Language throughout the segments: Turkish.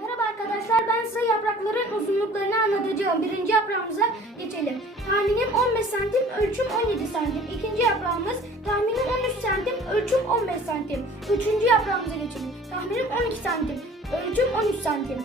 Merhaba arkadaşlar ben size yaprakların uzunluklarını anlatacağım. Birinci yaprağımıza geçelim. Tahminim 15 santim, ölçüm 17 santim. İkinci yaprağımız tahminim 13 santim, ölçüm 15 santim. Üçüncü yaprağımıza geçelim. Tahminim 12 santim, ölçüm 13 santim.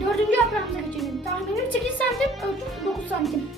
Dördüncü yaprağımıza geçelim. Tahminim 8 santim, ölçüm 9 santim.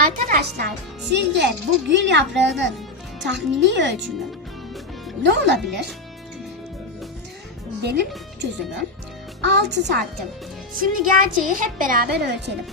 Arkadaşlar sizce bu gül yaprağının tahmini ölçümü ne olabilir? Benim çözümüm 6 santim. Şimdi gerçeği hep beraber ölçelim.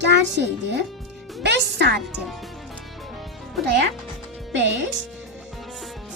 Gerçeği de 5 santim. Buraya 5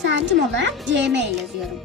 santim olarak CM yazıyorum.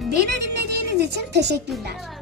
Beni dinlediğiniz için teşekkürler.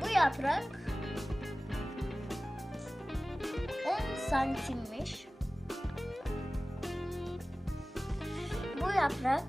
Bu yaprak 10 santimmiş. Bu yaprak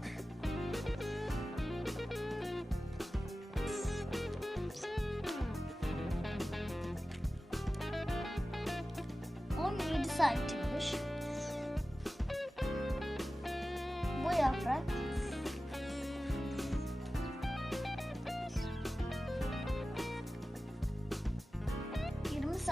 on yedi santimmiş.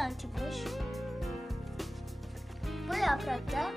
Yirmi santimmiş. Bu yaprakta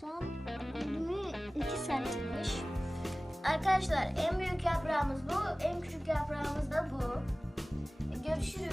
tam 22 santimmiş. Arkadaşlar en büyük yaprağımız bu, en küçük yaprağımız da bu. Görüşürüz.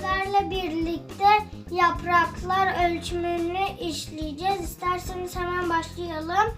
Birlikte yapraklar ölçümünü işleyeceğiz. İsterseniz hemen başlayalım.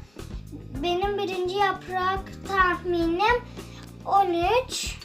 Benim birinci yaprak tahminim 13.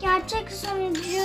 Gerçek sonucu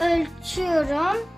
ölçüyorum.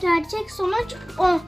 Gerçek sonuç 10,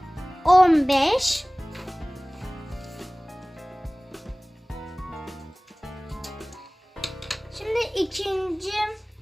15. Şimdi ikinci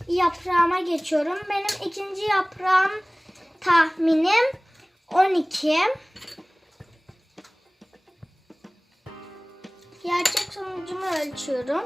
yaprağıma geçiyorum. Benim ikinci yaprağım tahminim 12. Gerçek sonucumu ölçüyorum.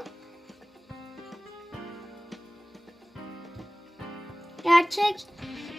Gerçek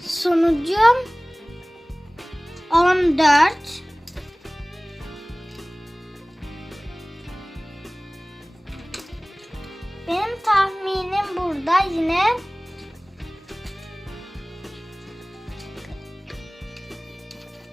sonucum 14. Benim tahminim yine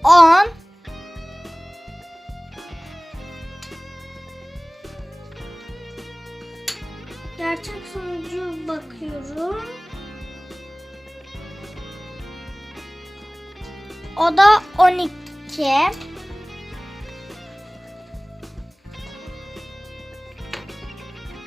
on. Gerçek sonucu bakıyorum. O da 12.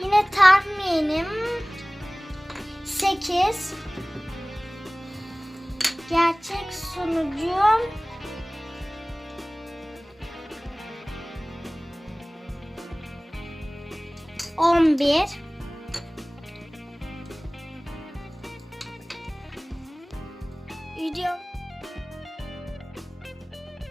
Yine tahminim 8. Gerçek sonucum on bir. Video